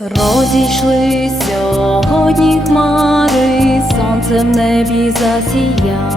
Розійшли сьогодні хмари, сонце в небі засія,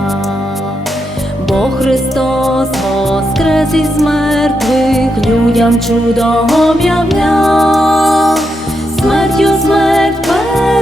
бо Христос воскрес із мертвих, людям чудо об'являв, смертю смерть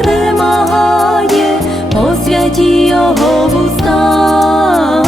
перемагає, по святі його вуста,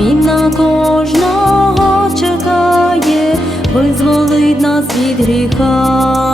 він на кожного чекає, визволить нас від гріха.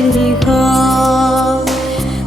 Гріха.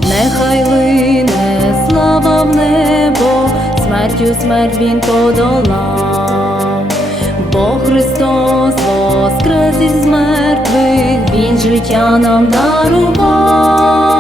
Нехай лине слава в небо, смертю смерть він подолав, бо Христос воскрес із мертвих, Він життя нам дарував,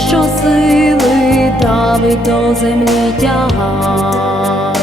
Голгофу сили давить до землі тягар.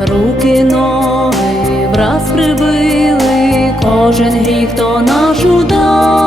Руки, ноги враз прибили, кожен гріх то наш удар.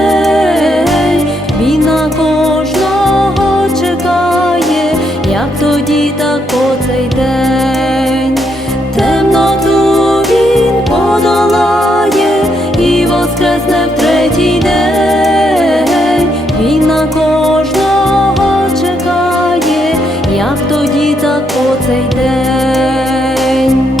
По цей день.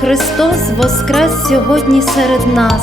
Христос воскрес сьогодні серед нас,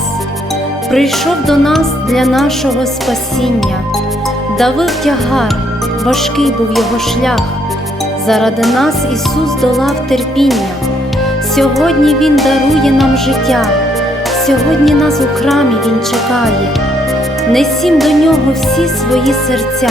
прийшов до нас для нашого спасіння, давив тягар, важкий був його шлях. Заради нас Ісус долав терпіння. Сьогодні Він дарує нам життя, сьогодні нас у храмі Він чекає. Несім до нього всі свої серця.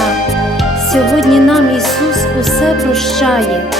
Сьогодні нам Ісус усе прощає.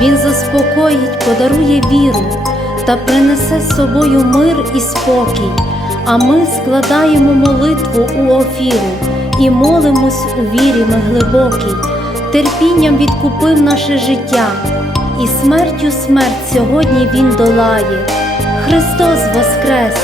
Він заспокоїть, подарує віру та принесе з собою мир і спокій. А ми складаємо молитву у офіру і молимось у вірі ми глибокій. Терпінням відкупив наше життя, і смертю смерть сьогодні Він долає. Христос воскрес,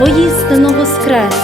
воістину воскрес,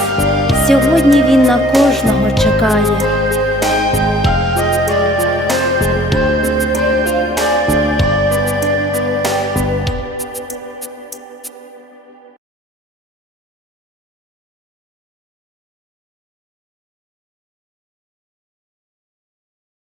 сьогодні Він на кожного чекає.